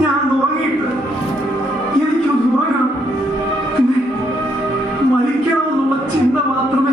ഞാൻ ഉറങ്ങിയിട്ട് ചിന്ത മാത്രമേ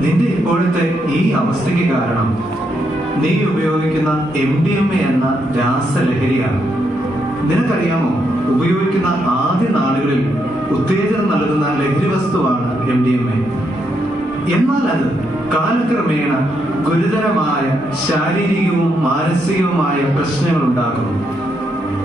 നിന്റെ ഇപ്പോഴത്തെ ഈ അവസ്ഥയ്ക്ക് കാരണം നീ ഉപയോഗിക്കുന്ന എം ഡി എം എ എന്ന രാസലഹരിയാണ്. നിനക്കറിയാമോ? ഉപയോഗിക്കുന്ന ആദ്യ നാളുകളിൽ ഉത്തേജനം നൽകുന്ന ലഹരി വസ്തുവാണ് എം ഡി എം എ എന്നാൽ അത് കാലക്രമേണ ഗുരുതരമായ ശാരീരികവും മാനസികവുമായ പ്രശ്നങ്ങൾ ഉണ്ടാക്കുന്നു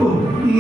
ഓ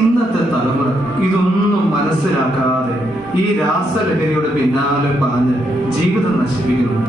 ഇന്നത്തെ തലമുറ ഇതൊന്നും മനസ്സിലാക്കാതെ ഈ രാസലഹരിയുടെ പിന്നാലെ പറഞ്ഞ് ജീവിതം നശിപ്പിക്കുന്നു.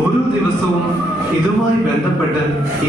ഓരോ ദിവസവും ഇതുമായി ബന്ധപ്പെട്ട്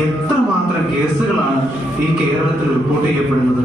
എത്രമാത്രം കേസുകളാണ് ഈ കേരളത്തിൽ റിപ്പോർട്ട് ചെയ്യപ്പെടുന്നത്?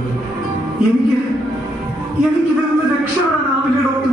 എനിക്ക് എനിക്ക് നിന്ന് രക്ഷപ്പെടാനാവില്ല ഡോക്ടർ?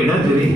എടാ രവി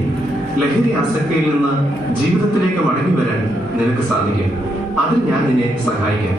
ലഹരി ആസക്തിയിൽ നിന്ന് ജീവിതത്തിലേക്ക് മടങ്ങി വരാൻ നിനക്ക് സാധിക്കും. അതിൽ ഞാൻ നിന്നെ സഹായിക്കാം.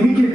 എനിക്ക്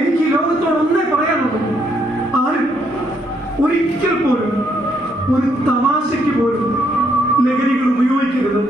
എനിക്ക് ലോകത്തോട് ഒന്നേ പറയാനുള്ളൂ. ആരും ഒരിക്കൽ പോലും ഒരു തമാശയ്ക്ക് പോലും ലഹരികൾ ഉപയോഗിക്കരുത്.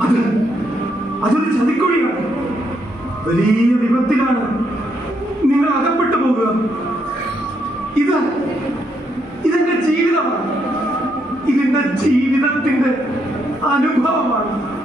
അത് അതൊരു ചതിക്കുഴിയാണ്. വലിയ വിപത്തിലാണ് നിങ്ങൾ അകപ്പെട്ടു പോകുക. ഇതിന്റെ ജീവിതത്തിന്റെ അനുഭവമാണ്.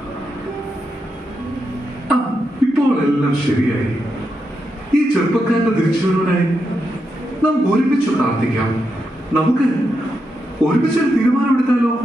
ഇപ്പോൾ എല്ലാം ശരിയായി. ഈ ചെറുപ്പക്കാരുടെ തിരിച്ചുവരവിനായി നാം ഒരുമിച്ച് പ്രാർത്ഥിക്കാം. നമുക്ക് ഒരുമിച്ച് ഒരു തീരുമാനമെടുത്താലോ?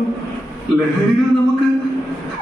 ലഹരികൾ നമുക്ക്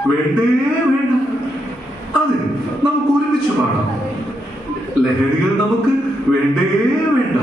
വേണ്ടേ വേണ്ട. അതെ നമുക്ക് ഒരുമിച്ച് പാടാം. ലഹരികൾ നമുക്ക് വേണ്ടേ വേണ്ട.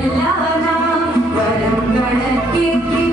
எல்லாம் வரம் கடற்கே